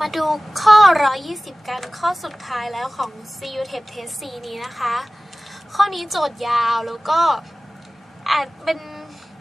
มาดูข้อ 120 กันข้อสุดท้ายแล้วของ CU t e p Test C นี้นะคะ ข้อนี้โจทย์ยาวแล้วก็อาจเป็น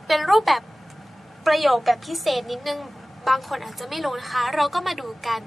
เป็นรูปแบบประโยคแบบพิเศษนิดนึง บางคนอาจจะไม่รู้นะคะ เราก็มาดูกัน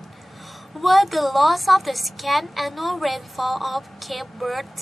Were the loss of the scant annual rainfall of Cape Verde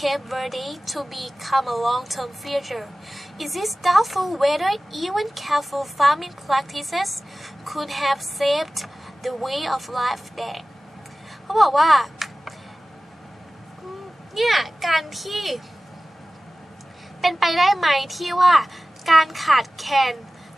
Cape Verde to become a long-term feature. It is doubtful whether even careful farming practices could have saved the way of life there. เขาบอกว่า เนี่ยการที่เป็นไปได้ไหมที่ว่าการขาดแคลน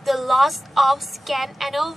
the loss of scan annual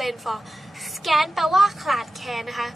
rainfall scan แปลว่าขาดแคลนนะคะ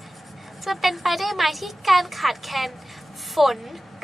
จะเป็นไปได้ไหมที่การขาดแคลนฝน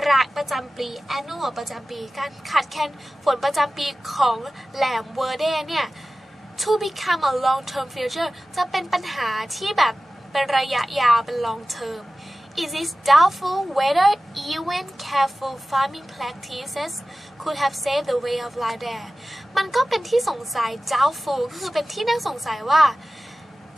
รายประจำปี annual ประจำปี การขาดแคลนฝนประจำปีของแหลมเวอร์เดเนี่ย to become a long term future จะเป็นปัญหาที่แบบเป็นระยะยาวเป็น long term It is doubtful whether even careful farming practices could have saved the way of life there มันก็เป็นที่สงสัย doubtful ก็คือเป็นที่น่าสงสัยว่า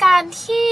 การที่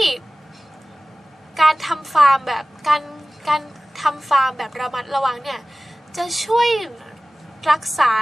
การทำฟาร์มแบบการการทำฟาร์มแบบระมัดระวังเนี่ย จะช่วยรักษา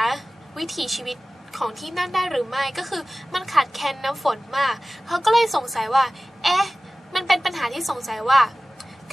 วิถีชีวิต ของที่นั่นได้หรือไม่ก็คือมันขาดแคลนน้ำฝนมากเขาก็เลยสงสัยว่า เอ๊ะ มันเป็นปัญหาที่สงสัยว่า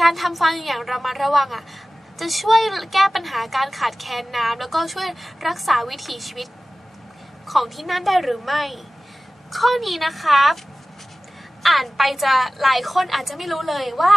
การทำฟาร์มอย่างระมัดระวังอะจะช่วยแก้ปัญหาการขาดแคลนน้ำแล้วก็ช่วยรักษาวิถีชีวิตของที่นั่นได้หรือไม่ ข้อนี้นะครับ อ่านไปจะหลายคนอาจจะไม่รู้เลยว่า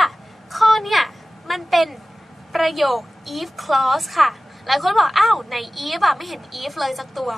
ข้อเนี่ยมันเป็นประโยค if clause ค่ะ หลายคนบอกอ้าวไหน if อะไม่เห็น if เลยสักตัว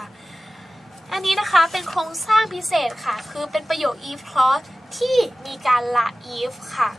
อันนี้นะคะเป็นโครงสร้างพิเศษค่ะ คือเป็นประโยค if clause ที่มีการละ if ค่ะ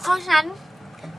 เพราะฉะนั้น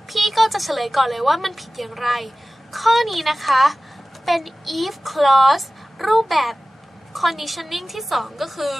พี่ก็จะเฉลยก่อนเลยว่ามันผิดอย่างไร ข้อนี้นะคะเป็น if clause รูปแบบ conditioning ที่ 2 ก็คือ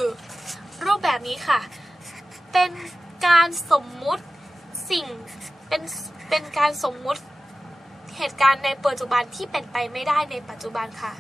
รูปแบบนี้ค่ะ เป็นการสมมุติสิ่ง เป็นเป็นการสมมุติเหตุการณ์ในปัจจุบันที่เป็นไปไม่ได้ในปัจจุบันค่ะ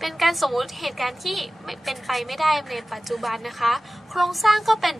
เป็นการสมมติเหตุการณ์ที่ไม่เป็นไปไม่ได้ในปัจจุบันนะคะ โครงสร้างก็เป็น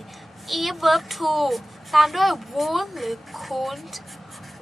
if verb to ตามด้วย would หรือ could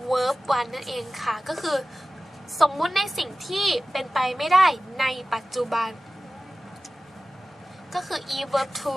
verb one นั่นเองค่ะ ก็คือสมมุติในสิ่งที่เป็นไปไม่ได้ในปัจจุบัน ก็คือ if verb to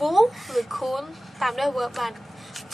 would หรือ could ตามด้วย verb one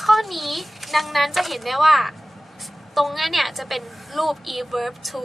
ข้อนี้ดังนั้นจะเห็นได้ว่า ตรงนี้เนี่ยจะเป็นรูป if verb to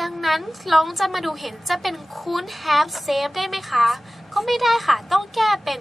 ดังนั้นลองจะมาดูเห็นจะเป็น could have saved ได้ไหมคะ ก็ไม่ได้ค่ะ ต้องแก้เป็น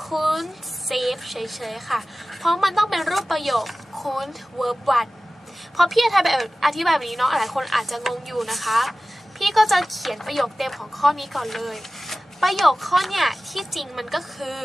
could save เฉยๆค่ะ เพราะมันต้องเป็นรูปประโยค could verb one พอพี่อธิบายแบบอธิบายแบบนี้เนาะหลายคนอาจจะงงอยู่นะคะ พี่ก็จะเขียนประโยคเต็มของข้อนี้ก่อนเลย ประโยคข้อเนี่ยที่จริงมันก็คือ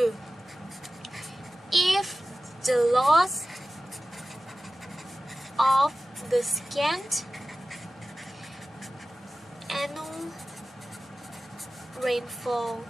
if the loss of the scant rainfall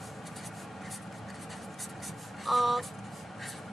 of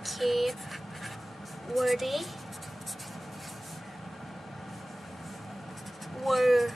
Cape Verde were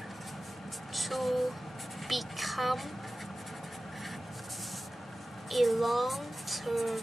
to become a long-term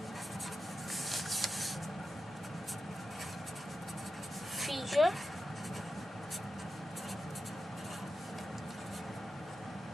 feature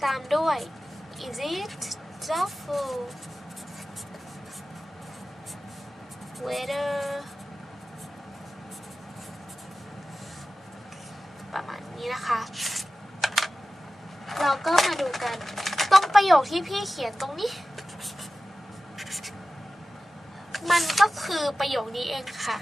ตามด้วย is it doubtful whether ประมาณนี้นะคะ เราก็มาดูกันตรงประโยคที่พี่เขียนตรงนี้ มันก็คือประโยคนี้เองค่ะ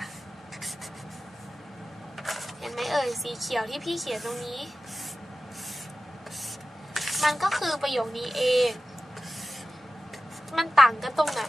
เห็นไหมเอ่ยสีเขียวที่พี่เขียนตรงนี้ มันก็คือประโยคนี้เอง มันต่างกันตรงไหน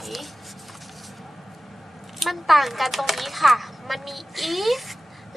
มันต่างกันตรงนี้ค่ะ มันมี if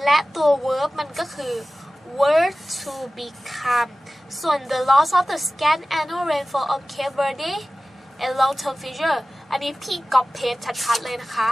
และตัว verb มันก็คือ were to become ส่วน the loss of the scant annual rainfall of Cape Verde a long-term feature อันนี้พี่ก๊อปเพจชัดๆเลยนะคะ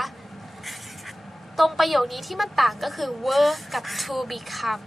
ตรงประโยคนี้ที่มันต่างก็คือ were กับ to become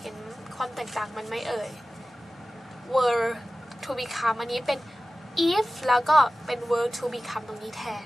เห็นความแตกต่างมันไหมเอ่ย were to become อันนี้เป็น if แล้วก็เป็น were to become ตรงนี้แทน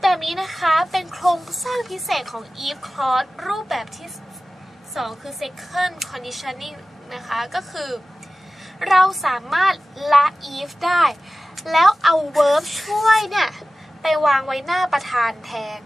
แบบนี้นะคะเป็นโครงสร้างพิเศษของ if clause รูปแบบที่ 2 คือ second conditioning นะคะ ก็คือ เราสามารถละ if ได้ แล้วเอา verb ช่วยเนี่ย ไปวางไว้หน้าประธานแทน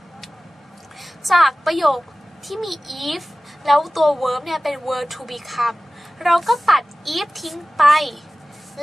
จากประโยคที่มี if แล้วตัว verb เนี่ยเป็น verb to become เราก็ตัด if ทิ้งไป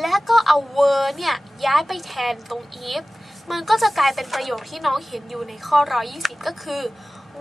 และก็เอา verb เนี่ยย้ายไปแทนตรง if มันก็จะกลายเป็นประโยคที่น้องเห็นอยู่ในข้อ 120 ก็คือ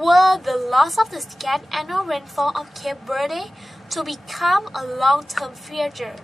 were the loss of the scant annual rainfall of Cape Verde to become a long-term feature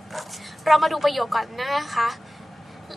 เรามาดูประโยคก่อนนะคะ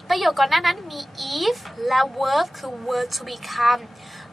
ประโยคก่อนหน้านั้นมี if และ verb คือ were to become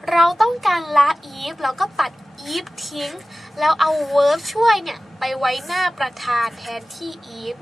เราต้องการละ if แล้วก็ตัด if ทิ้ง แล้วเอา verb ช่วยเนี่ย ไปไว้หน้าประธานแทนที่ if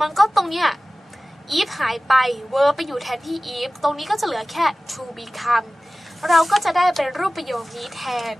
มันก็ตรงเนี้ย if หายไป verb ไปอยู่แทนที่ if ตรงนี้ก็จะเหลือแค่ to become เราก็จะได้เป็นรูปประโยคนี้แทน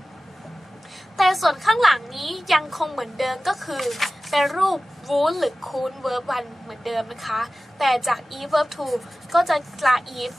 แต่ส่วนข้างหลังนี้ยังคงเหมือนเดิมก็คือ เป็นรูป would หรือ could verb 1เหมือนเดิมนะคะ แต่จาก if verb to ก็จะละ if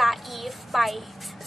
ละ if ไป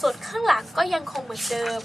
ส่วนข้างหลังก็ยังคงเหมือนเดิม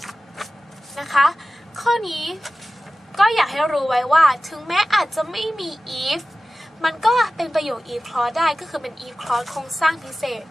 นะคะ ข้อนี้ก็อยากให้รู้ไว้ว่าถึงแม้อาจจะไม่มี if มันก็เป็นประโยค if clause ได้ก็คือเป็น if clause โครงสร้างพิเศษ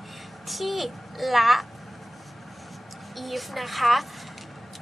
ที่ละ if นะคะ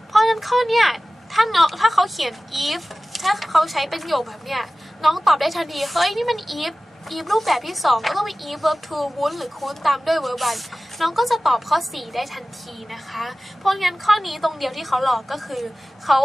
เพราะฉะนั้นข้อเนี้ยถ้าน้องถ้าเขาเขียน if ถ้าเขาใช้เป็นประโยคแบบเนี้ยน้องตอบได้ทันที เฮ้ย นี่มัน if if รูปแบบที่ 2 ก็ต้องเป็น if verb to would หรือ could ตามด้วย verb 1น้องก็จะตอบข้อ 4 ได้ทันทีนะคะ เพราะงั้นข้อนี้ตรงเดียวที่เขาหลอกก็คือ เขา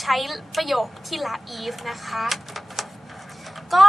ใช้ประโยคที่ละ if นะคะ ก็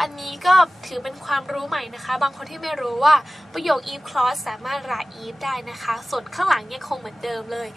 อันนี้ก็ถือเป็นความรู้ใหม่นะคะ บางคนที่ไม่รู้ว่าประโยค if clause สามารถละ if ได้นะคะ ส่วนข้างหลังยังคงเหมือนเดิมเลย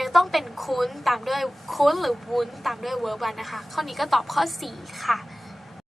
ยังต้องเป็นคุ้นตามด้วยคุ้นหรือวุ้นตามด้วย verb นะคะ ข้อนี้ก็ตอบข้อ 4 ค่ะ